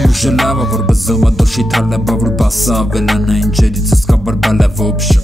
Դիտը զգում եմ ուժը լավը, որ բզումը դոշի թալեբա, որ բասա ավելան է ինջերից ըսկա բարբալը ոբշը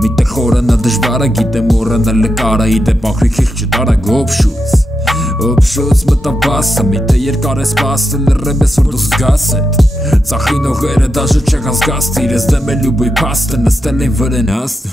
Միտե խորը նա դժվարը գիտեմ օրը նա լկարը իդե պախրի քիղ չտարը գոբշուց Օբշուց մտա բասը, միտե երկար է սպասը, լրեմ ես որ դու զգաս էտ Ծախին ողերը դաժը չեղ ազգաստիր, ես դեմ է լուբույ պաստը, նստել են վրեն հաստ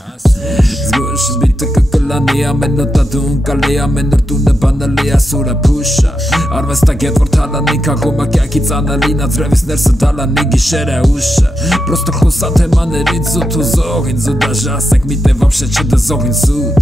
Զգոշ բիտը կկլանի ամեն նոտա դուն, կալի ամեն նրտունը բանալի ասուրա պուշա Արվեստագետ որ թալանի կագոմա կյակից անալին, ածրևիս ներսը դալանի գիշերը ուշը Պրոստը խոսա թեմաներից զուտ ու զող, ինձ ու դաժ ասեք միտե վապշե չդզող ինձ զուտ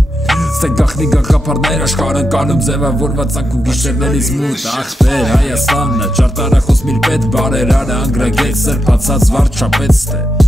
Ստե գախնի գաղապարներ աշխարհն կանում ձևավորված անկու գիշերներից մութ ախպեր Հայաստանն է ճարտարախոս միր պետ բարեր արա անգրագետ սրբացած վարչապետ ստե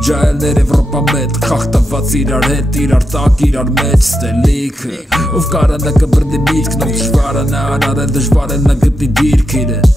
Ջայելներ Եվրոպա մետ խախտված իրար հետ իրար տակ իրար մեջ ստելիքը ով կարանա կբրդի միտքն ով դժվարը նա անարել դժվար է նա գտնի դիրք իրեն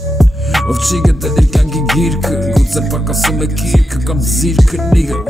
ով չի գտել իր կյանքի գիրքը գուցե պակասում է գիրքը կամ զիրքը նիգը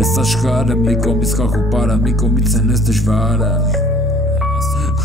Այս աշխարը մի կոմից խախու պարա մի կոմից են ես դժվարը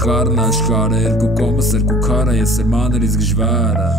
Խարն աշխարը երկու կոմս երկու քարը ես եմ աներից գժվարը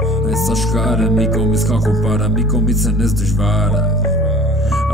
Այս աշխարը մի կոմից խախու պարա մի կոմից են ես դժվարը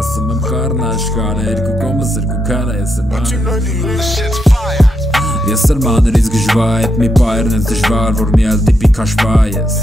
Ասում եմ խարն աշխարը երկու կոմս երկու քարը ես եմ աներից Ես եմ աներից գժվա այդ մի պայրն ես դժվար որ մի ալ տիպի քաշվա ես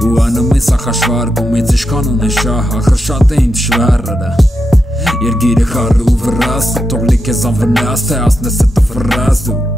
ու անում ես ախաշվարգում ինձ իշքան ունեն շահ ախր շատ է ինձ շվարը Երգիրը խարը ու վրաս թող լի քեզ անվնաս թե ասնես հետը ֆրազ դու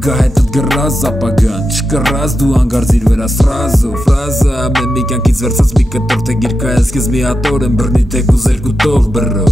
Կգա հետդ գրազ ապագան չկռազ դու անգարձիր վրա սրազու ֆրազը ամեն մի կյանքից վերցած մի կտոր թե գիրկա ես քեզ մի ատոր եմ բռնի թեք ու զերկու տող բռո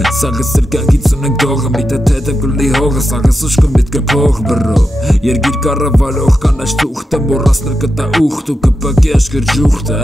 Սաղը սրկագից ունենք դողը միտը թեթև գլի հողը Սաղը սուշկը միտքը փող բրո Երգիր կարավարող կանաչ թուղթը Մորասնել կտա ուղթ ու կպակի աշկր ջուղթը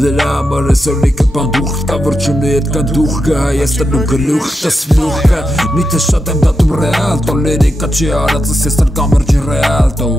Դրա համար ես օրնի կպան դուղթ կա որ չունի դուղ կա Ես տնու գլուխ տս վլուղ կա Միտը շատ եմ դատում ռեալ Տո լերիկա չի արածս ես տր կամրջի ռեալ Տո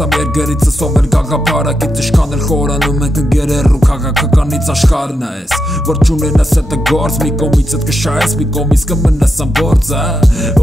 ուղակի խոսամ երգերիցս ով էր գաղապարակից Իշքան էլ խորանում ենք ընգերեր ու կաղաքականից աշխարն ես Որ չունենաս հետը գործ մի կոմից էտ կշայես մի կոմից կմնաս ամբորձը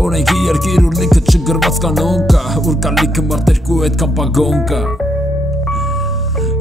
Օրենքի երկիր ուր լիքը չգրված կանոն կա Ուր կա լիքը մարտերկու հետ կամ պագոն կա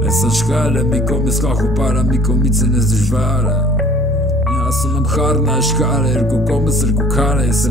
Այս աշխարը մի կոմից կախու պարա մի կոմից ես դժվարը Ասում եմ խարն աշխարը երկու կոմից երկու քարը ես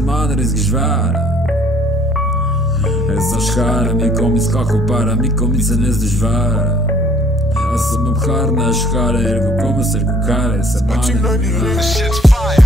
եմ աներիս գժվարը Այս աշխարը մի կոմից կախու պարա մի կոմից են ես դժվարը Ասում եմ խարն աշխարը երկու կոմից երկու քարը ես եմ աներիս գժվարը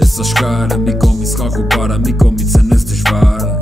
Ես աշխարը մի կոմից կախ ու պարա մի կոմից են ես դժվարը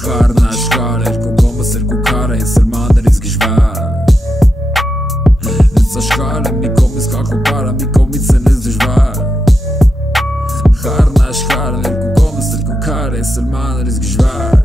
Խարն աշխարը երկու կոմս երկու քարը ես սրմաներից գժվարը Ես աշխարը մի կոմից կախ ու պարա մի կոմից են ես դժվարը Խարն աշխարը երկու կոմս երկու քարը ես սրմաներից գժվարը